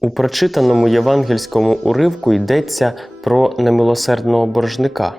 У прочитаному євангельському уривку йдеться про немилосердного боржника.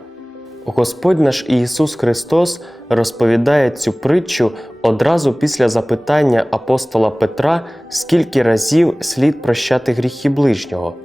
Господь наш Ісус Христос розповідає цю притчу одразу після запитання апостола Петра, скільки разів слід прощати гріхи ближнього,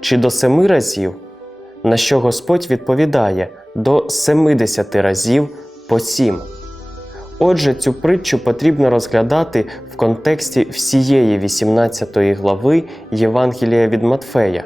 чи до семи разів, на що Господь відповідає до семидесяти разів по сім. Отже, цю притчу потрібно розглядати в контексті всієї 18 глави Євангелія від Матфея,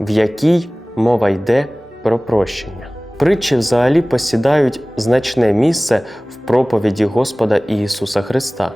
в якій мова йде про прощення. Притчі взагалі посідають значне місце в проповіді Господа Ісуса Христа.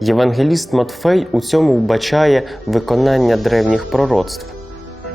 Євангеліст Матфей у цьому вбачає виконання древніх пророцтв,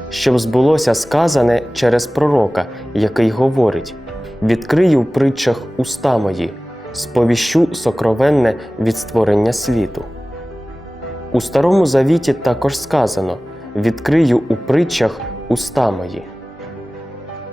щоб збулося сказане через пророка, який говорить: Відкрию в притчах уста мої, сповіщу сокровенне від створення світу. У Старому Завіті також сказано: Відкрию у притчах уста мої.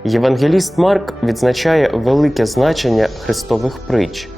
Євангеліст Марк відзначає велике значення Христових притч,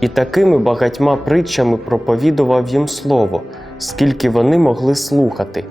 і такими багатьма притчами проповідував їм слово, скільки вони могли слухати.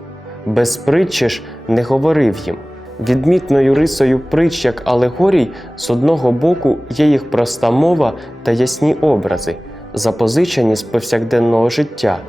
Без притчі ж не говорив їм. Відмітною рисою притч як алегорій, з одного боку є їх проста мова та ясні образи, запозичені з повсякденного життя,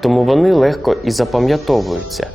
тому вони легко і запам'ятовуються.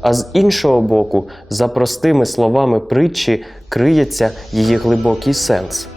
А з іншого боку, за простими словами притчі криється її глибокий сенс.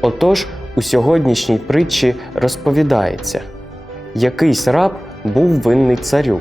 Отож, у сьогоднішній притчі розповідається: якийсь раб був винний царю.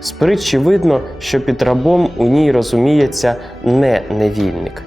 З притчі видно, що під рабом у ній розуміється не невільник.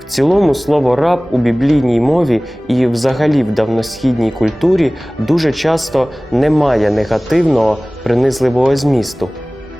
В цілому слово раб у біблійній мові і взагалі в давносхідній культурі дуже часто не має негативного принизливого змісту,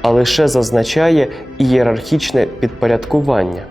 а лише зазначає ієрархічне підпорядкування.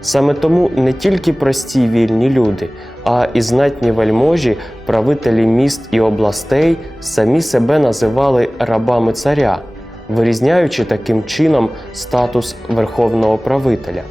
Саме тому не тільки прості вільні люди, а і знатні вельможі, правителі міст і областей самі себе називали рабами царя, вирізняючи таким чином статус верховного правителя.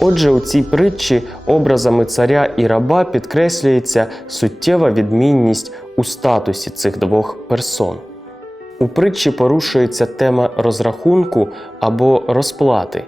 Отже, у цій притчі образами царя і раба підкреслюється суттєва відмінність у статусі цих двох персон. У притчі порушується тема розрахунку або розплати.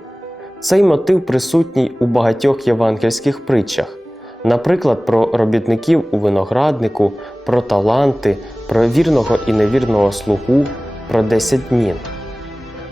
Цей мотив присутній у багатьох євангельських притчах, наприклад, про робітників у винограднику, про таланти, про вірного і невірного слугу, про десять днів.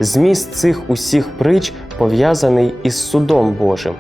Зміст цих усіх притч пов'язаний із судом Божим,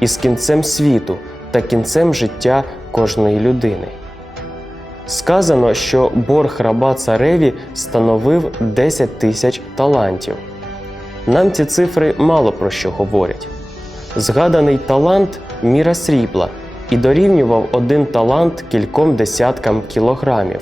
із кінцем світу та кінцем життя кожної людини. Сказано, що борг раба цареві становив 10 тисяч талантів. Нам ці цифри мало про що говорять. Згаданий талант міра срібла і дорівнював один талант кільком десяткам кілограмів.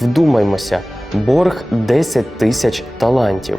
Вдумаймося, борг 10 тисяч талантів.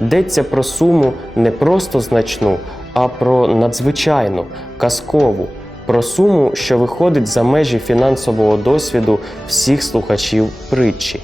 Йдеться про суму не просто значну, а про надзвичайну, казкову, про суму, що виходить за межі фінансового досвіду всіх слухачів притчі.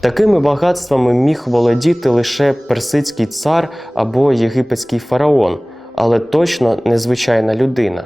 Такими багатствами міг володіти лише персидський цар або єгипетський фараон, але точно незвичайна людина.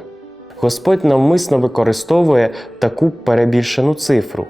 Господь навмисно використовує таку перебільшену цифру,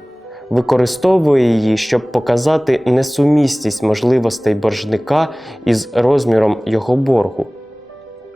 використовує її, щоб показати несумісність можливостей боржника із розміром його боргу.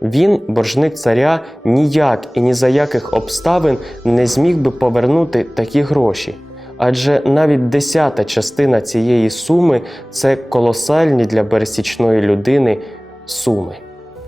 Він, боржник царя, ніяк і ні за яких обставин не зміг би повернути такі гроші адже навіть десята частина цієї суми це колосальні для пересічної людини суми.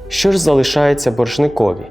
Що ж залишається боржникові?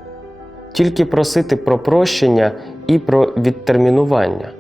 Тільки просити про прощення і про відтермінування.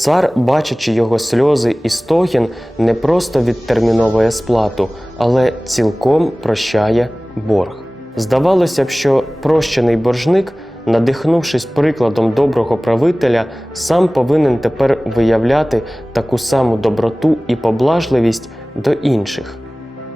Цар, бачачи його сльози і стогін, не просто відтерміновує сплату, але цілком прощає борг. Здавалося б, що прощений боржник надихнувшись прикладом доброго правителя, сам повинен тепер виявляти таку саму доброту і поблажливість до інших.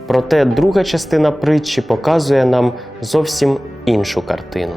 Проте друга частина притчі показує нам зовсім іншу картину.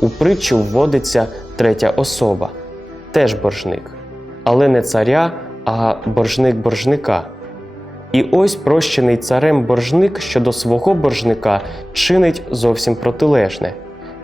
У притчу вводиться третя особа, теж боржник, але не царя, а боржник боржника. І ось прощений царем боржник щодо свого боржника чинить зовсім протилежне.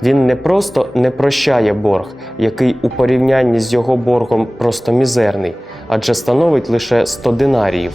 Він не просто не прощає борг, який у порівнянні з його боргом просто мізерний, адже становить лише 100 динаріїв,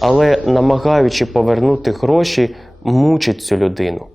але, намагаючи повернути гроші, мучить цю людину.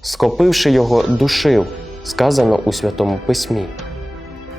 Скопивши його, душив, сказано у Святому Письмі.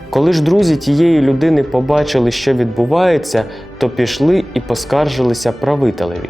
Коли ж друзі тієї людини побачили, що відбувається, то пішли і поскаржилися правителеві.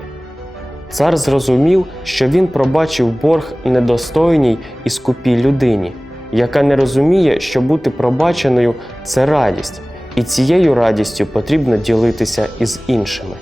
Цар зрозумів, що він пробачив борг недостойній і скупій людині, яка не розуміє, що бути пробаченою це радість, і цією радістю потрібно ділитися із іншими.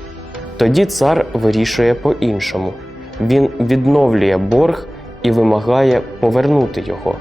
Тоді цар вирішує по-іншому. Він відновлює борг і вимагає повернути його.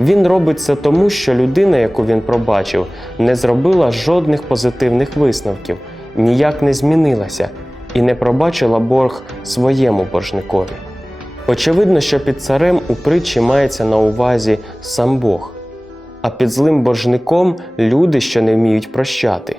Він робить це тому, що людина, яку він пробачив, не зробила жодних позитивних висновків, ніяк не змінилася і не пробачила борг своєму боржникові. Очевидно, що під царем у притчі мається на увазі сам Бог, а під злим боржником люди, що не вміють прощати.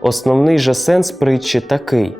Основний же сенс притчі такий: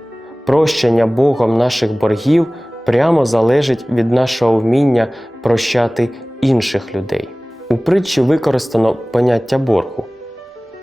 прощення Богом наших боргів прямо залежить від нашого вміння прощати інших людей. У притчі використано поняття боргу.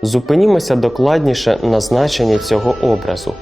Зупинімося докладніше на значенні цього образу.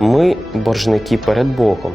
Ми боржники перед Богом.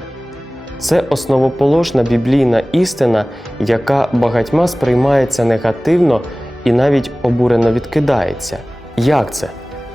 Це основоположна біблійна істина, яка багатьма сприймається негативно і навіть обурено відкидається. Як це?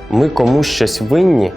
Ми комусь щось винні?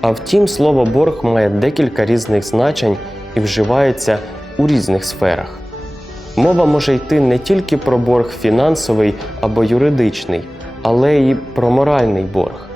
А втім, слово борг має декілька різних значень і вживається у різних сферах. Мова може йти не тільки про борг фінансовий або юридичний, але й про моральний борг.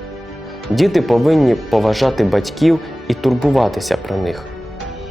Діти повинні поважати батьків і турбуватися про них.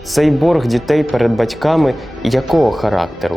Цей борг дітей перед батьками якого характеру?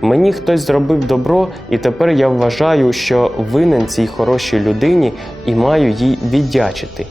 Мені хтось зробив добро, і тепер я вважаю, що винен цій хорошій людині і маю їй віддячити.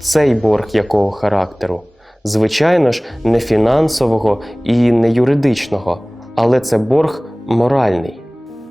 Цей борг якого характеру? Звичайно ж, не фінансового і не юридичного, але це борг моральний.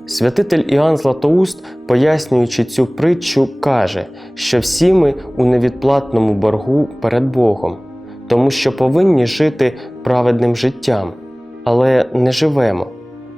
Святитель Іоанн Златоуст, пояснюючи цю притчу, каже, що всі ми у невідплатному боргу перед Богом, тому що повинні жити праведним життям, але не живемо.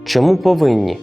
Чому повинні?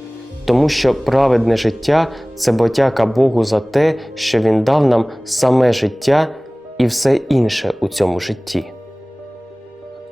Тому що праведне життя це ботяка Богу за те, що Він дав нам саме життя і все інше у цьому житті.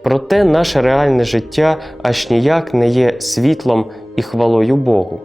Проте наше реальне життя аж ніяк не є світлом і хвалою Богу.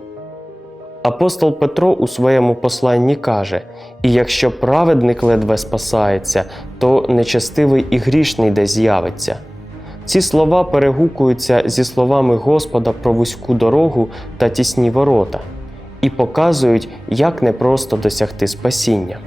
Апостол Петро у своєму посланні каже: І якщо праведник ледве спасається, то нечестивий і грішний де з'явиться. Ці слова перегукуються зі словами Господа про вузьку дорогу та тісні ворота і показують, як непросто досягти спасіння.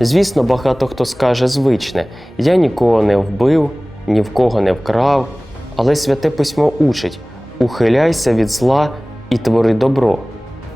Звісно, багато хто скаже звичне: я нікого не вбив, ні в кого не вкрав, але святе письмо учить: ухиляйся від зла і твори добро.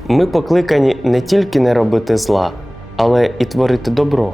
Ми покликані не тільки не робити зла, але і творити добро.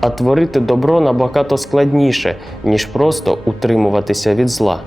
А творити добро набагато складніше, ніж просто утримуватися від зла.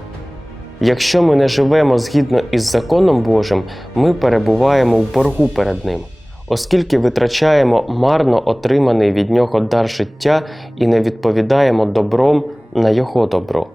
Якщо ми не живемо згідно із законом Божим, ми перебуваємо в боргу перед Ним, оскільки витрачаємо марно отриманий від нього дар життя і не відповідаємо добром на Його добро.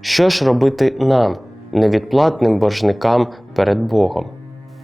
Що ж робити нам, невідплатним боржникам перед Богом?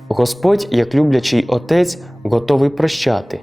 Господь, як люблячий Отець, готовий прощати,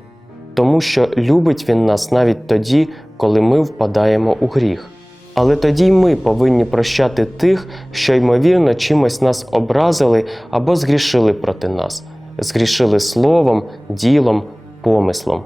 тому що любить Він нас навіть тоді, коли ми впадаємо у гріх. Але тоді й ми повинні прощати тих, що ймовірно чимось нас образили або згрішили проти нас, згрішили словом, ділом, помислом.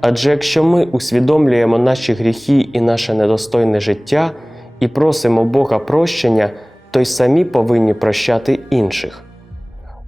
Адже якщо ми усвідомлюємо наші гріхи і наше недостойне життя і просимо Бога прощення, то й самі повинні прощати інших.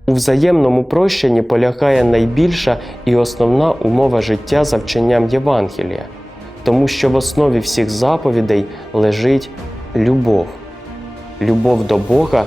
У взаємному прощенні полягає найбільша і основна умова життя за вченням Євангелія, тому що в основі всіх заповідей лежить любов, любов до Бога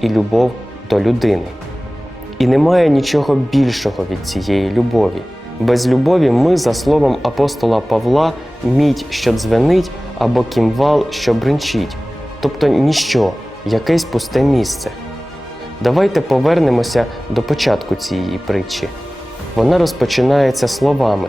і любов до людини. І немає нічого більшого від цієї любові. Без любові ми, за словом апостола Павла, мідь, що дзвенить, або кімвал, що бринчить, тобто ніщо, якесь пусте місце. Давайте повернемося до початку цієї притчі. Вона розпочинається словами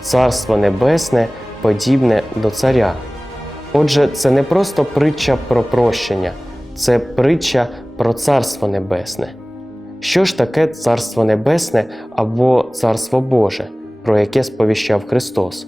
Царство Небесне подібне до царя. Отже, це не просто притча про прощення, це притча про Царство Небесне. Що ж таке Царство Небесне або Царство Боже, про яке сповіщав Христос?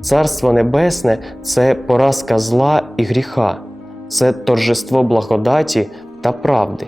Царство Небесне це поразка зла і гріха, це торжество благодаті та правди.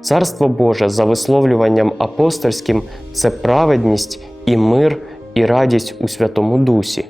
Царство Боже за висловлюванням апостольським це праведність і мир, і радість у Святому Дусі.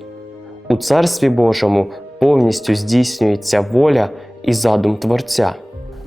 У Царстві Божому повністю здійснюється воля і задум Творця.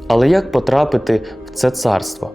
Але як потрапити в це царство?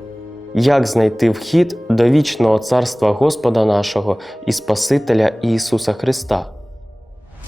Як знайти вхід до вічного царства Господа нашого і Спасителя Ісуса Христа?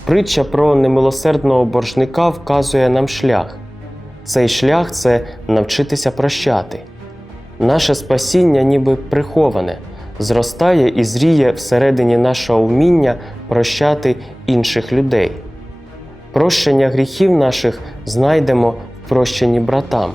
Притча про немилосердного боржника вказує нам шлях. Цей шлях це навчитися прощати. Наше спасіння ніби приховане, зростає і зріє всередині нашого вміння прощати інших людей. Прощення гріхів наших знайдемо в прощенні братам,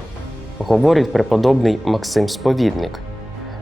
говорить преподобний Максим Сповідник.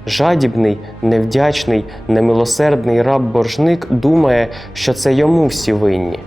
Жадібний, невдячний, немилосердний раб-боржник думає, що це йому всі винні,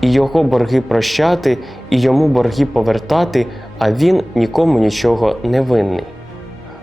і його борги прощати, і йому борги повертати, а він нікому нічого не винний.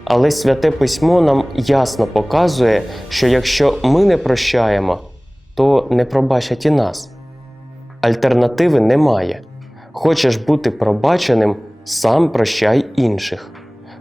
Але святе письмо нам ясно показує, що якщо ми не прощаємо, то не пробачать і нас. Альтернативи немає. Хочеш бути пробаченим, сам прощай інших.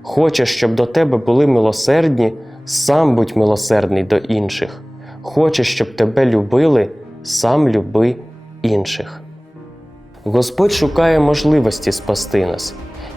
Хочеш, щоб до тебе були милосердні, сам будь милосердний до інших. Хочеш, щоб тебе любили, сам люби інших. Господь шукає можливості спасти нас.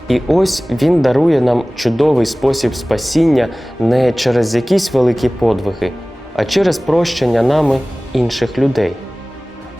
І ось Він дарує нам чудовий спосіб спасіння не через якісь великі подвиги, а через прощення нами інших людей.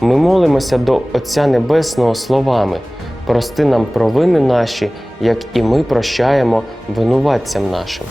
Ми молимося до Отця Небесного словами прости нам провини наші, як і ми прощаємо винуватцям нашим.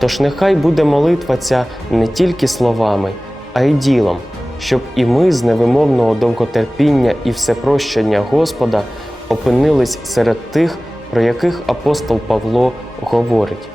Тож нехай буде молитва ця не тільки словами, а й ділом, щоб і ми з невимовного довготерпіння і всепрощення Господа опинились серед тих, про яких апостол Павло говорить: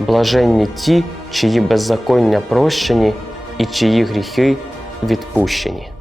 блаженні ті, чиї беззаконня прощені і чиї гріхи відпущені.